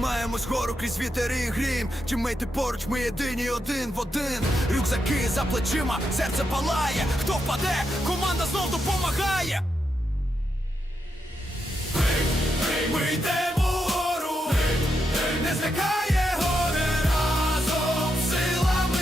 Піднімаємось гору крізь вітер і грім. Тімейти поруч, ми єдині один в один. Рюкзаки за плечима, серце палає. Хто впаде, команда знов допомагає. Ми йдемо вгору, не злякає горе разом.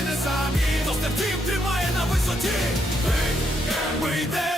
Не самі, то тим тримає на висоті. Ми йдемо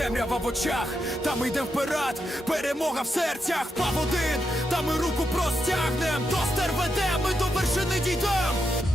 темрява в очах Та ми йдем вперед, перемога в серцях Впав один, та ми руку простягнем. Тостер веде, ми до вершини дійдем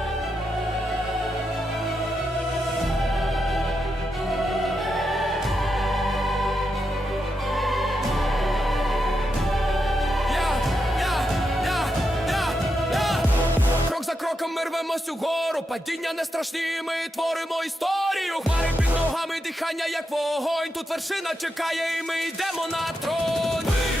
ми рвемось угору, падіння не страшні, ми творимо історію. Хмари під ногами, дихання як вогонь. Тут вершина чекає, і ми йдемо на трон. Ми,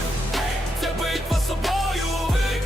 це битва з собою. Ми,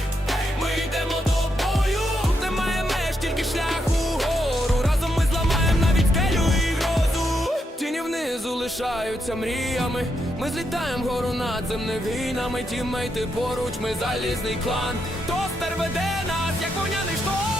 ми йдемо до бою. Тут немає меж, тільки шлях угору. Разом ми зламаємо навіть скелю і грозу. Тіні внизу лишаються мріями. Ми злітаємо вгору над земними війнами. Тімейти поруч, ми залізний клан. Тостер веде нас, як вогняний шторм.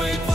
Це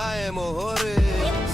ми здолаємо гори,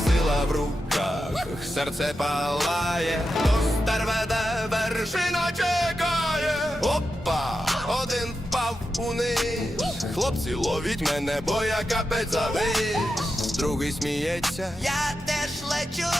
сила в руках, серце палає, Тостер веде, вершина чекає. Опа, один впав униз. Хлопці, ловіть мене, бо я капець завис. Другий сміється, я теж лечу.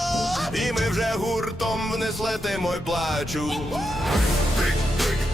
І ми вже гуртом вниз летимо й плачу.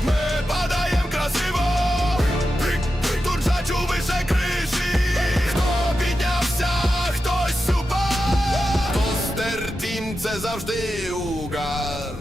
Ми падаєм красиво. Завжди угар.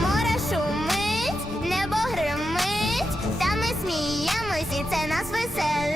Море шумить, небо гримить, та ми сміємось, і це нас веселить.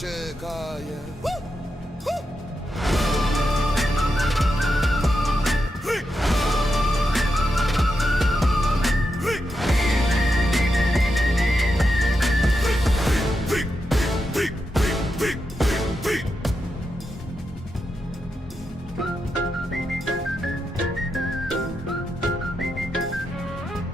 Чекає.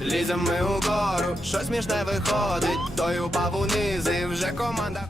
Лізем ми угору, щось смішне виходить, той упав униз і вже команда.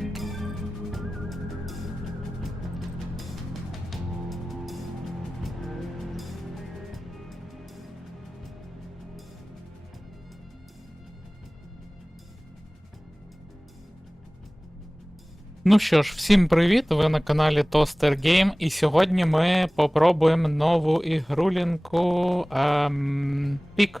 Ну що ж, всім привіт! Ви на каналі Toaster Game, і сьогодні ми попробуємо нову ігрулінку ем, Пік.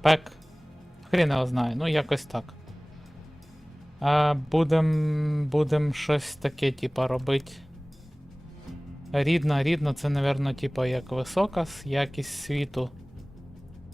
Пек. Хрін його знає, ну якось так. Е, будем, будем щось таке, типа, робити. Рідна, рідна, це, напевно, типа, як висока якість світу.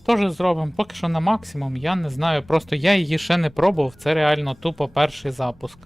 Тоже зробимо, поки що на максимум, я не знаю. Просто я її ще не пробував, це реально тупо перший запуск.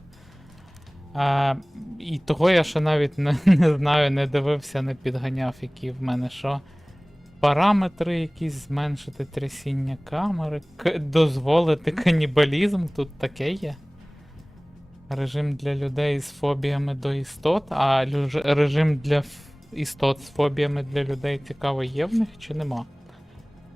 А, і того я ще навіть не, не знаю, не дивився, не підганяв, які в мене що. Параметри якісь зменшити трясіння камери, к- дозволити канібалізм, тут таке є. Режим для людей з фобіями до істот, а режим для істот з фобіями для людей цікаво є в них чи нема.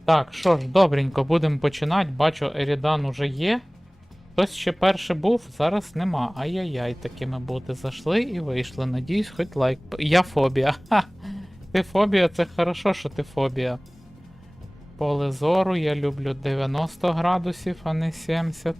Так, що ж, добренько, будемо починати. Бачу, Ерідан уже є. Хтось ще перший був, зараз нема. Ай-яй-яй, такими бути зайшли і вийшли. Надіюсь, хоч лайк. Я фобія. Ха! Ти фобія, це хорошо, що ти фобія. Поле зору, я люблю 90 градусів, а не 70.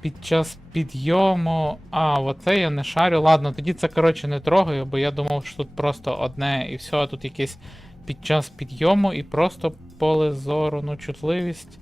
Під час підйому. А, оце я не шарю. Ладно, тоді це, коротше, не трогаю, бо я думав, що тут просто одне і все, а тут якесь під час підйому і просто поле зору, ну, чутливість.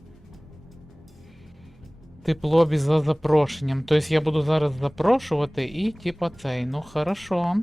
Тип лобі за запрошенням. Тобто я буду зараз запрошувати і типа цей. Ну хорошо.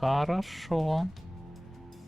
Хорошо.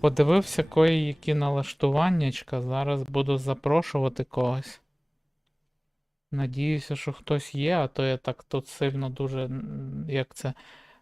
Подивився кої які налаштуваннячка. Зараз буду запрошувати когось. Надіюся, що хтось є, а то я так тут сильно дуже. Як це.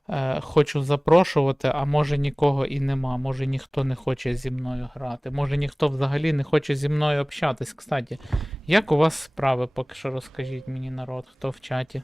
Е, хочу запрошувати, а може нікого і нема. Може ніхто не хоче зі мною грати. Може ніхто взагалі не хоче зі мною общатись. Кстати, як у вас справи, поки що розкажіть мені народ, хто в чаті.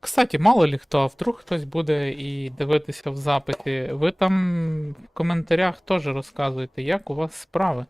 Кстати, мало ли хто, а вдруг хтось буде і дивитися в записі. Ви там в коментарях теж розказуєте, як у вас справи.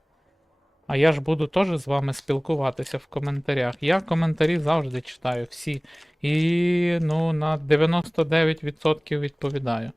А я ж буду теж з вами спілкуватися в коментарях. Я коментарі завжди читаю всі. І ну, на 99% відповідаю.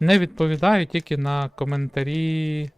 Не відповідаю тільки на коментарі.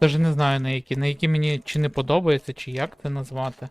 Даже не знаю на які. На які мені чи не подобається, чи як це назвати.